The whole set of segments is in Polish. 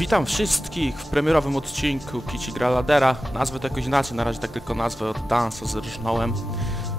Witam wszystkich w premierowym odcinku Kici gra Ladera. Nazwę to jakoś inaczej, na razie tak tylko nazwę od Dansa zrżnąłem.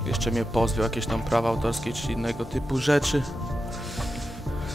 Jeszcze mnie pozwie jakieś tam prawa autorskie czy innego typu rzeczy.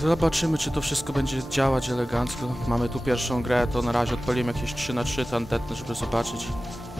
Zobaczymy czy to wszystko będzie działać elegancko. Mamy tu pierwszą grę, to na razie odpaliłem jakieś 3 na 3 tandetne, żeby zobaczyć.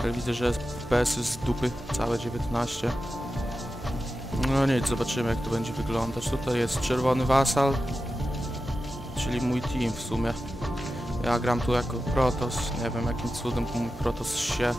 Ale widzę, że FPS z dupy, całe 19. No nic, zobaczymy jak to będzie wyglądać. Tutaj jest czerwony wasal, czyli mój team w sumie. Ja gram tu jako Protoss, nie wiem jakim cudem mój Protoss się.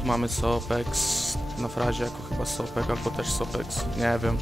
Tu mamy Sopex, na frazie jako chyba Sopek, albo też Sopex, nie wiem.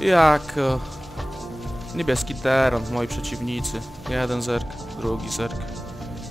Jak e, niebieski Teron, moi przeciwnicy. Jeden zerk, drugi zerk.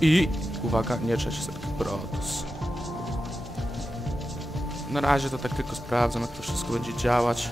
I, uwaga, nie trzeci zerk, Protoss. Na razie to tak tylko sprawdzam, jak to wszystko będzie działać.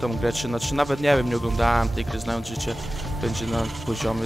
Tą grę 3 na 3, nawet nie wiem, nie oglądałem tej gry, znając życie, będzie na poziomie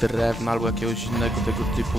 drewna albo jakiegoś innego tego typu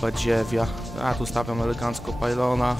badziewia. A tu stawiam elegancko pylona.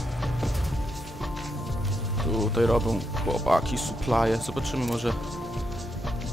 Tutaj robią chłopaki supply. Zobaczymy może...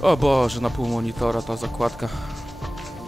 O Boże, na pół monitora ta zakładka.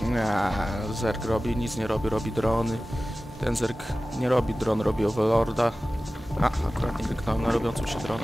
Nie, Zerk robi, nic nie robi, robi drony. Ten Zerk nie robi dron, robi Overlorda. A, akurat nie kliknąłem na robiącą się dron.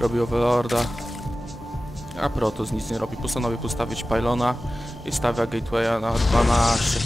Robi Overlorda. A Protoss nic nie robi, postanowił postawić pylona i stawia gatewaya na 12.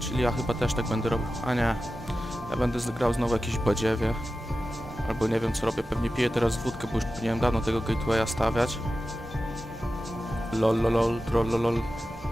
Czyli ja chyba też tak będę robił. A nie, ja będę grał znowu jakieś badziewie. Albo nie wiem co robię, pewnie piję teraz wódkę, bo już powinienem dawno tego gatewaya stawiać. Lol, lol, lol, lol, lol.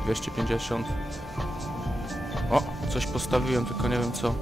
250. O, coś postawiłem, tylko nie wiem co.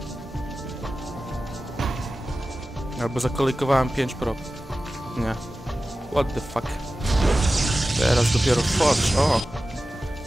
Albo zakolejkowałem 5 prop. Nie. What the fuck. Teraz dopiero wchodź, o!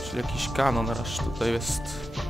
Czyli jakiś kanon, raz tutaj jest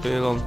pylon.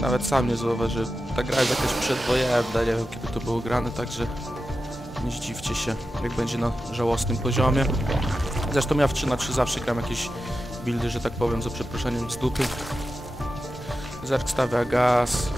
Nawet sam nie zauważyłem. Ta gra jest jakaś przedwojenna, nie wiem kiedy to było grane, także nie zdziwcie się, jak będzie na żałosnym poziomie. Zresztą ja w 3 na 3 zawsze gram jakieś buildy, że tak powiem, za przeproszeniem z dupy. Zerk stawia gaz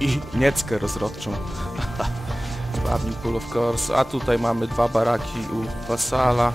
i nieckę rozrodczą. Spawning pool of course, a tutaj mamy dwa baraki u Wasala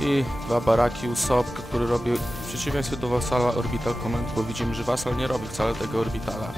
i dwa baraki który robi w przeciwieństwie do Wasala Orbital Command, bo widzimy, że Wasal nie robi wcale tego Orbitala.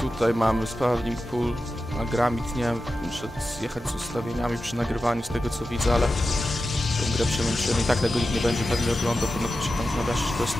Tutaj mamy spawning pool, a Gramit nie wiem, muszę zjechać z ustawieniami przy nagrywaniu z tego co widzę, ale tą grę przemęczyłem i tak tego nikt nie będzie pewnie oglądał, to napiszę tam w nawiasie, że to jest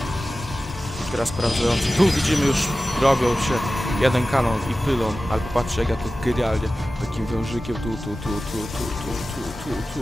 gra sprawdzająca. Tu widzimy już robią się jeden kanon i pylon, ale popatrzcie jak ja to genialnie takim wężykiem tu, tu, tu, tu, tu, tu, tu, tu, tu,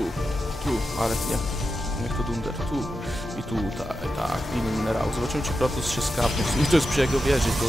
tu, ale nie, jak to dunder, tu i tutaj, tak, inny minerał. Zobaczymy czy Protoss się skapnie, sumie to jest przy jego wieży, to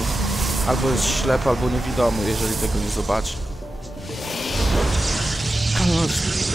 albo jest ślepy, albo niewidomy, jeżeli tego nie zobaczy.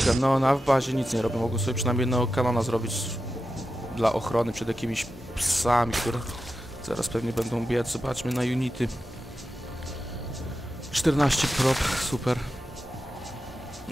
Kanona w bazie nic nie robią, mogą sobie przynajmniej jednego kanona zrobić dla ochrony przed jakimiś psami, które zaraz pewnie będą biec. Zobaczmy na unity. 14 prop, super.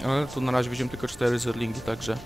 Ale tu na razie widzimy tylko 4 zerlingi, także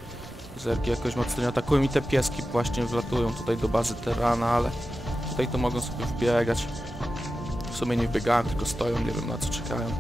zerki jakoś mocno nie atakują i te pieski właśnie wlatują tutaj do bazy Terrana, ale tutaj to mogą sobie wbiegać. W sumie nie wbiegają, tylko stoją, nie wiem na co czekają.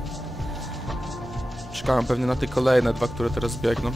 Czekałem pewnie na te kolejne dwa, które teraz biegną.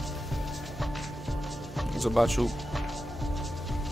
Zobaczył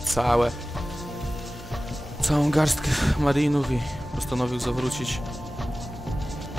całe całą garstkę marinów i postanowił zawrócić.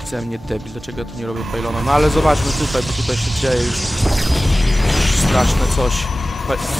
Chce mnie debil, dlaczego ja tu nie robię pylona? No ale zobaczmy tutaj, bo tutaj się dzieje już straszne coś.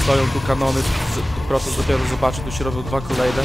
Stoją tu kanony, Protoss dopiero zobaczy, tu się robią dwa kolejne.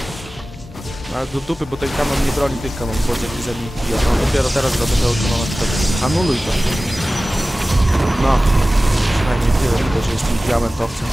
No ale do dupy, bo ten kanon nie broni tych kanonów, bo jaki ze mnie pija. No dopiero teraz tego kanona tutaj. Anuluj to. No, przynajmniej tyle, tylko że jestem diamentowcem.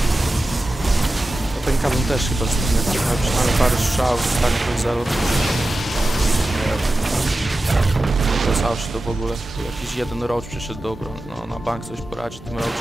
Kanon też chyba zginie, ale przynajmniej parę strzał stanie to zero. To jest to w ogóle. Jakiś jeden roach przyszedł do obrony. No na bank coś poradzi tym roachem.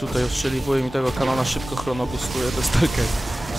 Tutaj ostrzeliwuje mi tego kanona, szybko chronogustuje, to jest okej.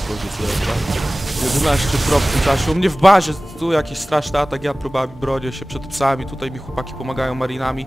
Tak. 11 prop w czasie. U mnie w bazie, tu jakiś straszny atak, ja próbowałem bronię się przed psami, tutaj mi chłopaki pomagają marinami.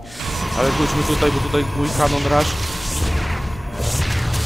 Ale wróćmy tutaj, bo tutaj mój kanon rush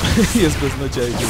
jest beznadziejny.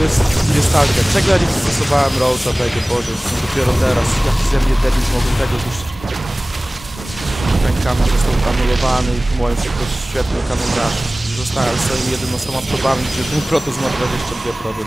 Jest nostalgia. Czego ja nie stosowałem Roacha tego, Boże, dopiero teraz. Jak ze mnie debil mogą tego ten kanon został anulowany i moim tylko świetny kanon rush. Zostałem swoimi 11 probami, gdzie ten Protoss ma 22 proby.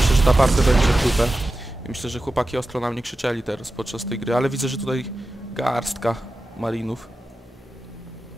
Myślę, że ta partia będzie. I myślę, że chłopaki ostro na mnie krzyczeli teraz podczas tej gry, ale widzę, że tutaj garstka marinów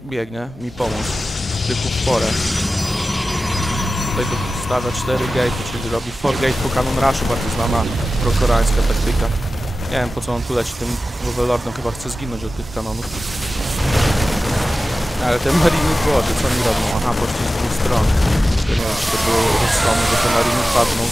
biegnie mi pomóc. Typu porę. Tutaj stawia 4 gate, czyli robi 4 gate po canon rushu, bardzo znana prokoreańska taktyka. Nie wiem po co on tu leci tym Overlordem, chyba chce zginąć od tych kanonów. Ale te mariny boże, co oni robią? Aha, poszli z dwóch stron. Nie wiem, czy to było rozsądne, że te mariny padną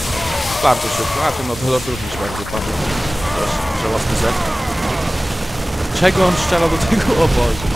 bardzo szybko. A ten Overlord również będzie padł. Proszę, żałosny zek. Czego on strzelał do tego obozu?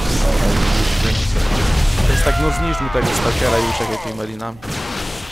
Tak, no zniszcz mi tego stalkera i uciekaj tymi marinami.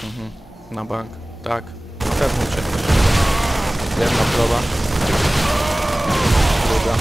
Mhm. Na bank. Tak. Na pewno uciekać. Jedna proba. Druga.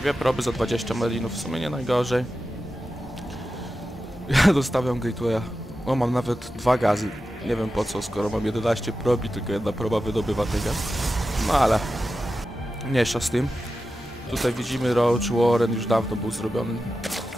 Dwie proby za 20 marinów. W sumie nie najgorzej. Ja dostawiam gatewaya. O, mam nawet dwa gazy. Nie wiem po co, skoro mam 11 prob i tylko jedna proba wydobywa ten gaz. No ale... Mniejsza z tym. Tutaj widzimy Roach Warren już dawno był zrobiony,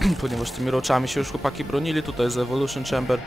ponieważ tymi roachami się już chłopaki bronili. Tutaj jest Evolution Chamber.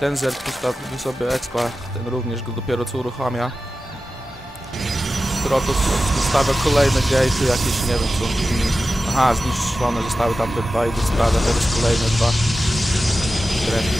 Ten zerk postawił sobie expa, ten również go dopiero co uruchamia. Protoss zostawia kolejne gatey, jakieś nie wiem co. Aha, zniszczone zostały tamte dwa i dostawia teraz kolejne dwa. Grefy.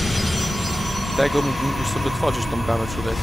Tego mógłbyś sobie tworzyć tą bramę człowiek.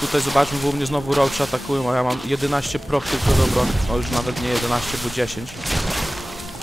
Tutaj zobaczmy, bo mnie znowu roach atakują, a ja mam 11 prop tylko do obrony. No już nawet nie 11, bo 10.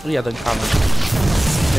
I jeden kamer.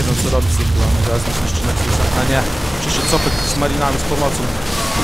Nie wiem co robi z tym planem, teraz zniszczy Nexusa. A nie, przyszedł Sopek z marinami z pomocą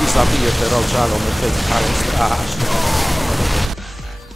i zabije te roach, ale one wypchają strasznie.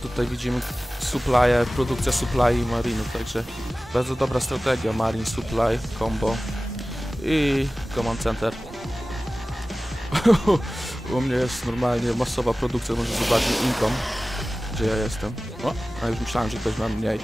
Tutaj widzimy supply, produkcja supply i marinów, także bardzo dobra strategia, marine supply, combo i command center. U mnie jest normalnie masowa produkcja, może zobaczyć income, gdzie ja jestem. O, a już myślałem, że ktoś ma mniej.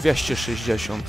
260.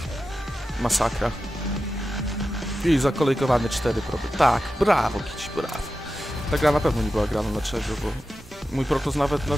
Masakra. I zakolejkowane 4 proby. Tak, brawo Kici, brawo. Ta gra na pewno nie była grana na treasure, bo mój Protoss nawet na,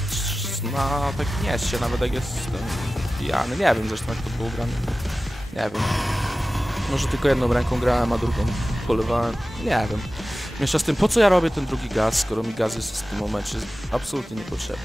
na tak nie się, nawet jak jest pijany. Nie wiem zresztą jak to było grane. Nie wiem. Może tylko jedną ręką grałem, a drugą polewałem. Nie wiem. Miesza z tym, po co ja robię ten drugi gaz, skoro mi gaz jest w tym momencie absolutnie niepotrzebny.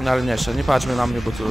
No ale nie, nie patrzmy na mnie, bo to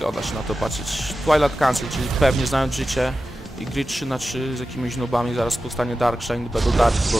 szkoda się na to patrzeć. Twilight Cancel, czyli pewnie znając życie i gry 3 na 3 z jakimiś nubami, zaraz powstanie Darkshine, będą dać, bo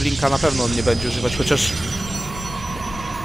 Blinka na pewno on nie będzie używać, chociaż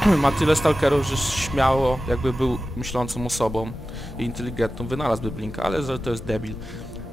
ma tyle stalkerów, że śmiało, jakby był myślącą osobą i inteligentną, wynalazłby Blinka, ale to jest debil.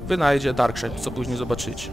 Wynajdzie Darkshine, co później zobaczycie.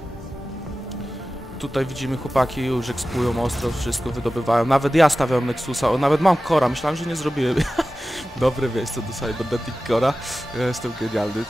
Tutaj widzimy chłopaki już ekspują ostro, wszystko wydobywają. Nawet ja stawiam Nexusa, o, nawet mam Cora, myślałem, że nie zrobiłem. Dobre miejsce do Cybernetic Cora. Ja jestem genialny.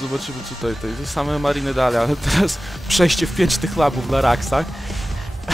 Zobaczymy tutaj, te same mariny dalej, ale teraz przejście w 5 tych labów na Raksach.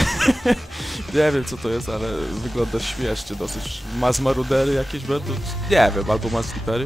nie wiem co to jest, ale wygląda śmiesznie dosyć. Ma zmarudery jakieś będą? Nie wiem, albo ma slipery.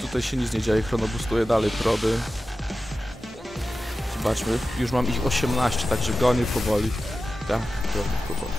Tutaj się nic nie dzieje, chronobustuje dalej proby. Zobaczmy, już mam ich 18, także gonię powoli. Tak, gonię powoli.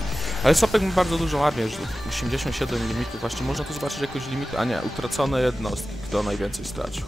Ale Sopek ma bardzo dużą armię, że 87 limitów. Właśnie można tu zobaczyć jakieś limity. A nie, utracone jednostki. Kto najwięcej stracił?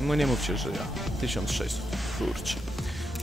No nie mówcie, że ja. 1600. Kurczę.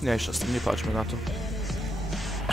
Mniejsza z tym, nie patrzmy na to.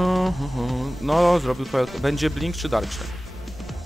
No, zrobił twoje... Będzie Blink czy Darkshine?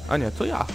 A nie, to ja.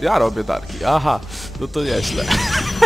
Ja robię Darki. Aha, no to nieźle.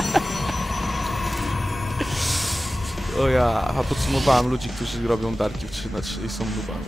O ja, a podsumowałem ludzi, którzy robią darki w 3 na 3 i są nubami.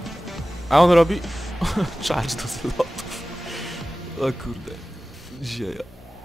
A on robi charge do zlotów. O kurde, zieja.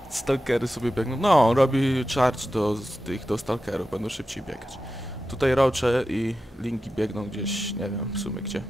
Stalkery sobie biegną. No, on robi charge do tych, do stalkerów, będą szybciej biegać. Tutaj rocze i linki biegną gdzieś, nie wiem w sumie gdzie.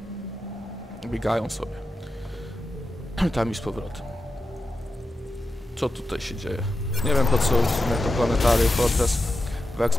Biegają sobie. Tam i z powrotem. Co tutaj się dzieje? Nie wiem po co w sumie to planetary Fortress bo jak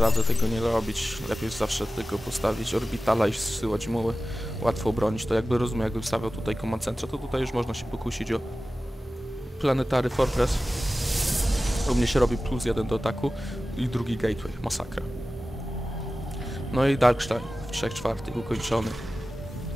radzę tego nie robić. Lepiej zawsze tylko postawić orbitala i zsyłać muły. Łatwo obronić. To jakby rozumiem, jakbym stawiał tutaj command centra, to tutaj już można się pokusić o planetary Fortress. U mnie się robi plus jeden do ataku i drugi gateway. Masakra. No i Darkstein w 3 czwartych ukończony.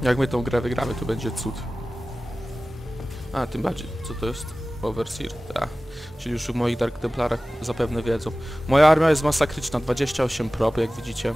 Jak my tą grę wygramy, to będzie cud. A, tym bardziej, co to jest? Overseer? Tak. Czyli już w moich Dark Templarach zapewne wiedzą. Moja armia jest masakryczna, 28 prop, jak widzicie.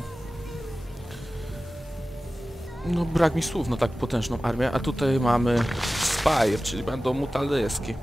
No brak mi słów na tak potężną armię, a tutaj mamy Spire, czyli będą mutalyski.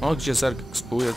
O, gdzie Zerg ekspuje,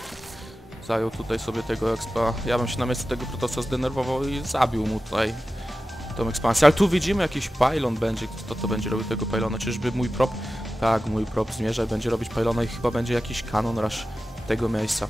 zajął tutaj sobie tego expa. Ja bym się na miejscu tego Protosa zdenerwował i zabił mu tutaj tą ekspansję. Ale tu widzimy jakiś pylon będzie. Kto to będzie robił tego pylona? Czyżby mój prop? Tak, mój prop zmierza będzie robić pylona i chyba będzie jakiś kanon rush tego miejsca.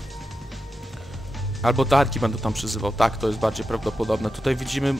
Albo darki będę tam przyzywał. Tak, to jest bardziej prawdopodobne. Tutaj widzimy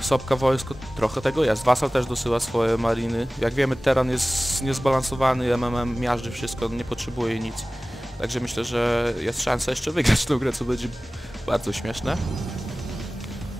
sopka wojsko, trochę tego jest. Wasal też dosyła swoje mariny. Jak wiemy, teran jest niezbalansowany, MMM miażdży wszystko, nie potrzebuje nic. Także myślę, że jest szansa jeszcze wygrać tę grę, co będzie bardzo śmieszne.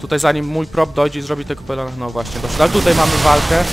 Tutaj zanim mój prop dojdzie i zrobi tego pelona, no właśnie, doszedł. Ale tutaj mamy walkę.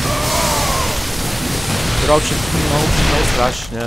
Rocznik pchnął, pchnął strasznie.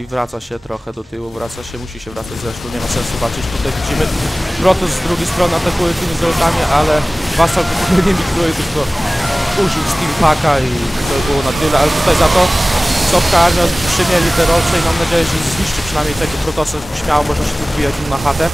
I wraca się trochę do tyłu, wraca się, musi się wracać zresztą, nie ma sensu walczyć. Tutaj widzimy Protos z drugiej strony atakuje tymi zolotami, ale ogóle nie migruje, tylko użył Steampaka i to było na tyle, ale tutaj za to Sopka Armia przymieli te rolce i mam nadzieję, że zniszczy przynajmniej tego Protosa śmiało, można się tu wbijać na chatę.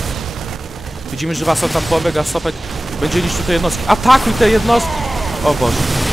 Widzimy, że Wasal tam pobiega, Sopek będzie niszczył te jednostki. Atakuj te jednostki! O Boże.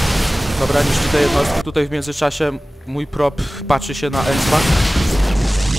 Dobra, niszczy te jednostki. Tutaj w międzyczasie mój prop patrzy się na Elspa.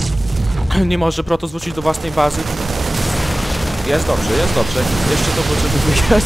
Nie może Proto zwrócić do własnej bazy. Jest dobrze, jest dobrze. Jeszcze to możemy wygrać.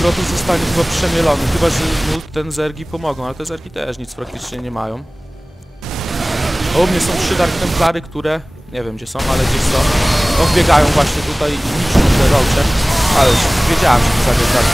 Proto zostanie chyba przemielony, chyba że mu ten zergi pomogą, ale te zergi też nic praktycznie nie mają. A u mnie są trzy Dark Templary, które nie wiem gdzie są, ale gdzieś są. No wbiegają właśnie tutaj i niszczą te rocze. Ale już wiedziałem, że to zabieg Dark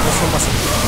One są masakryczne.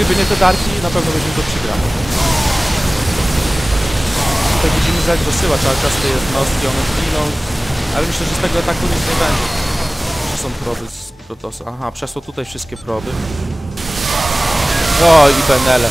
Gdyby nie te Darki, na pewno byśmy to przegrali. Tutaj widzimy, że jak dosyła cały czas te jednostki, one giną. Ale myślę, że z tego ataku nic nie będzie. Czy są proby z Protosa? Aha, przesło tutaj wszystkie proby. O, i Benele.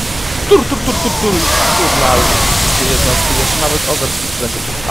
Tur, tur, tur, tur, tur. Turlały wszystkie jednostki, jeszcze nawet over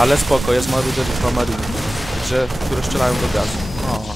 Ale spoko, jest Maruder i dwa Mariny. Także, które strzelają do gazu. O.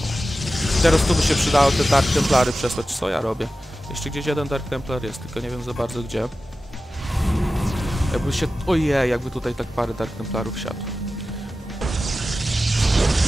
Teraz tu by się przydało te Dark Templary przesłać. Co ja robię? Jeszcze gdzieś jeden Dark Templar jest, tylko nie wiem za bardzo gdzie. Jakby się... Ojej, jakby tutaj tak parę Dark Templarów siadł.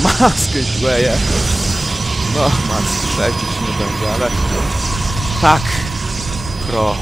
Maskę źleje. No, maski śledzić nie będzie, ale... Tak! Pro.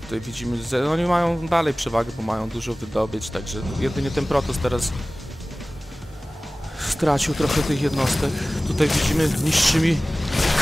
Tutaj widzimy, że oni mają dalej przewagę, bo mają dużo wydobyć, także jedynie ten Protoss teraz stracił trochę tych jednostek. Tutaj widzimy niższymi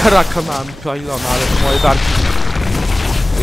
karakanami pylona, ale to moje darki.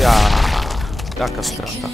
Ja, jaka strata.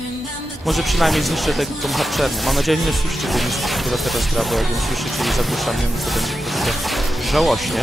Może przynajmniej zniszczę tę tą harczernię. Mam nadzieję, że nie słyszycie tej muzyki, która teraz gra, bo jak ją słyszycie i zagłuszam ją, to będzie troszkę żałośnie.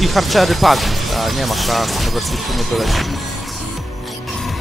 I harczery padli. A, nie ma szans, nawet tu nie doleci.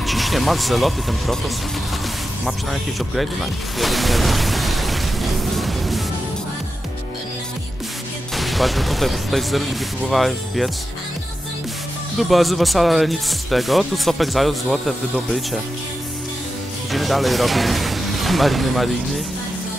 Ciśnie, ma zeloty ten Protoss. Ma przynajmniej jakieś upgrade'y na nich? Jeden, jeden. Patrzmy tutaj, bo tutaj zerlingi próbowałem wbiec do bazy wasala, ale nic z tego. Tu Sopek zajął złote wydobycie. Idziemy dalej, robić mariny, mariny,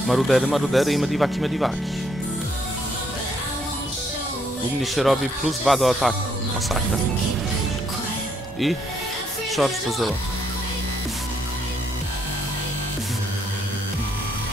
marudery, marudery i mediwaki, mediwaki. U mnie się robi plus 2 do ataku. Masakra. I short do zero.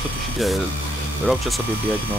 Co tu się dzieje? Robcze sobie biegną.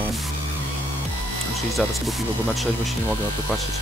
Muszę iść zaraz po piwo, bo na trzeźwo się nie mogę na to patrzeć.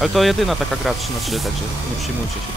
Ale to jedyna taka gra 3 na 3, także nie przyjmujcie się.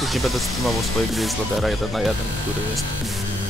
Później będę streamował swoje gry z Lodera 1 na 1, który jest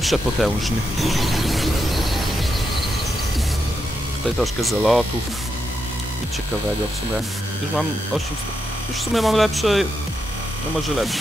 przepotężny. Tutaj troszkę zelotów. Nic ciekawego w sumie. Już mam 8... Już w sumie mam lepszy... No może lepszy.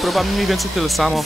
Probamy mniej więcej tyle samo.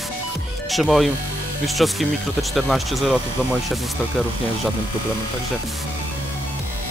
Przy moim mistrzowskim mikro te 14 zelotów dla moich 7 stalkerów nie jest żadnym problemem, także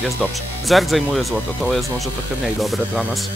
jest dobrze. Zerg zajmuje złoto, to jest może trochę mniej dobre dla nas.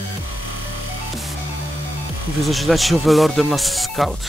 Widzę, że leci Overlordem na scout.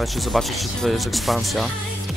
Leci zobaczyć, czy tutaj jest ekspansja,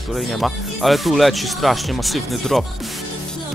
której nie ma. Ale tu leci strasznie masywny drop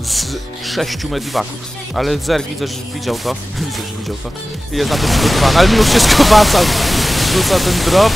z sześciu mediwaków. Ale Zerg widzę, że widział to. widzę, że widział to. I jest na to przygotowany. Ale mimo wszystko Wasal rzuca ten drop.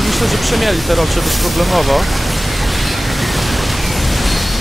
I myślę, że przemieli te rocze bezproblemowo.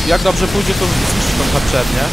Jak dobrze pójdzie, to zniszczy tą harczernię.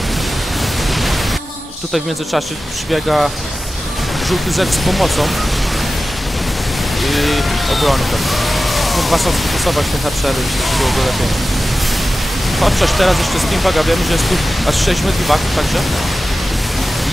Tutaj w międzyczasie przybiega żółty zerk z pomocą i obrony tam. Mógł was odfokusować te harcery, myślę, że byłoby lepiej. Chociaż teraz jeszcze z Teambaga wiemy, że jest tu aż 6 medivaków, także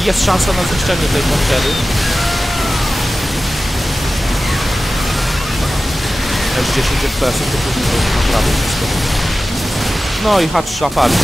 jest szansa na zniszczenie tej montery. Aż 10 FPS to już naprawdę wszystko. No i hacz szlapany.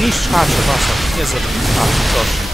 Niszcz hacze, masa. Nie zabij haczy, proszę.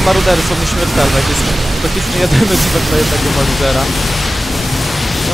W marudery są nieśmiertelne, jest praktycznie jeden medivak na jednego marudera.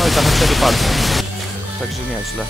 No i ta haczery padną. Także nieźle.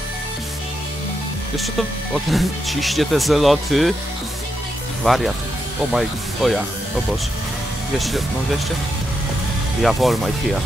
Jeszcze to... O, ten ciśnie te zeloty. Wariat. O my... O ja. O Boże. 200... No 200? Ja wol my here.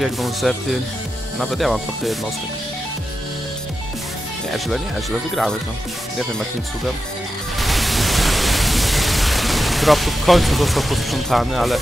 Biegną zety. Nawet ja mam trochę jednostek. Nieźle, nieźle. Wygrały to. Nie wiem jakim cudem. Drop w końcu został posprzątany, ale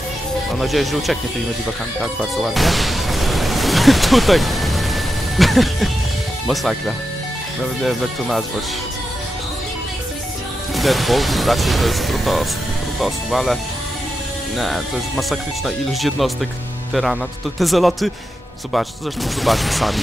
mam nadzieję, że ucieknie tymi medivakami. Tak, bardzo ładnie. Tutaj. Masakra. Nawet nie wiem jak to nazwać. Deadbolt, raczej to jest Protoss, Protosów, ale nie, to jest masakryczna ilość jednostek terana. To, to, te zeloty, zobacz, zresztą zobaczmy sami.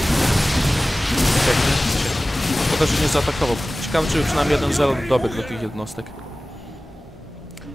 Szkoda, że nie zaatakował. Ciekawe, czy przynajmniej jeden zelot dobiegł do tych jednostek.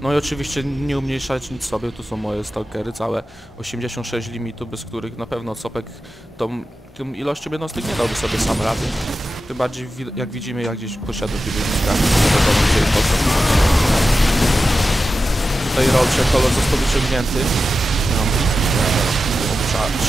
No i oczywiście nie umniejszać nic sobie, tu są moje stalkery, całe 86 limitu, bez których na pewno Copek tą, tą ilością jednostek nie dałby sobie sam rady. Tym bardziej jak widzimy, jak gdzieś gdzie jest postęp. Tutaj Roche kolor został wyciągnięty. Obszarć.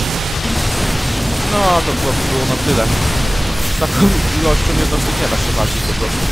No to było, było na tyle. Taką ilością jednostek nie da się walczyć po prostu.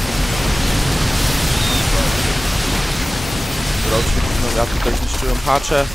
Rocznik, no ja tutaj zniszczyłem hacze.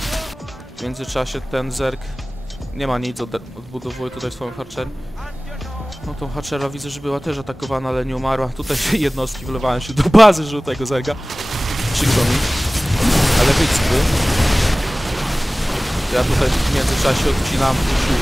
W międzyczasie ten zerk nie ma nic, od, odbudowuje tutaj swoją harcer. No tą haczera widzę, że była też atakowana, ale nie umarła. Tutaj jednostki wylewają się do bazy żółtego zerga. Przykro mi. Ale wycpy. Ja tutaj w międzyczasie odcinam usił.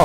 o!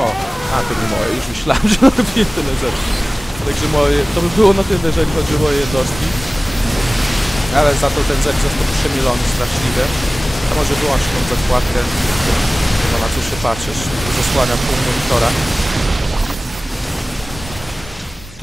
A, to nie moje, już myślałem, że robię tyle zerk. Także moje, to by było na tyle, jeżeli chodzi o moje jednostki. Ale za to ten zerk został przemilony straszliwie. A może wyłącz tą zakładkę. No na co się patrzysz. Zasłania pół monitora.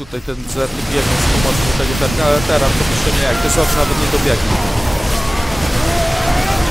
Tutaj ten zerk biegnie z pomocą tego zerka, ale teraz to jeszcze nie jak. Te zerk nawet nie dobiegnie.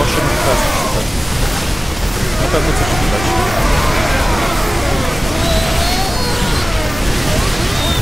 8 FPS super. Na pewno coś widać.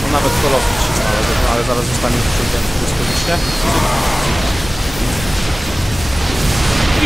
No nawet kolosy się znalazł, no ale zaraz zostanie wyciągnięty błyskawicznie.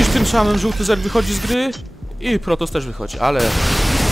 I tym samym żółty zer wychodzi z gry i Protoss też wychodzi, ale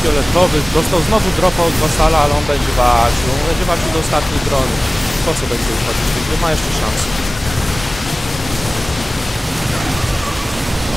fioletowy dostał znowu dropa od Wasala, ale on będzie walczył, on będzie walczył do ostatniej broni. Po co będzie gry? Ma jeszcze szansę.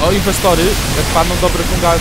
O, inwestory, jak padną dobre fungal.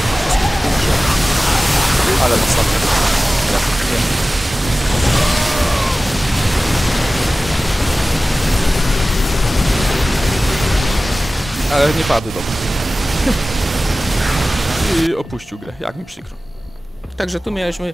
Ale masakra. Ja wiem. Ale nie padły dobrze. I opuścił grę, jak mi przykro. Także tu mieliśmy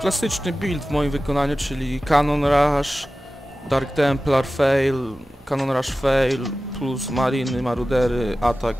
klasyczny build w moim wykonaniu, czyli Canon Rush, Dark Templar Fail, Canon Rush Fail, plus Mariny, Marudery, Atak,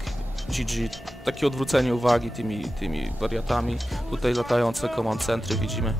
GG. Takie odwrócenie uwagi tymi, tymi wariatami. Tutaj latające command centry widzimy.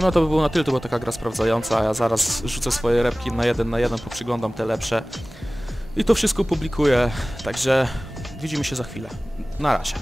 No to by było na tyle, to była taka gra sprawdzająca, a ja zaraz rzucę swoje repki na jeden na jeden, poprzyglądam te lepsze. I to wszystko publikuję, także widzimy się za chwilę. Na razie.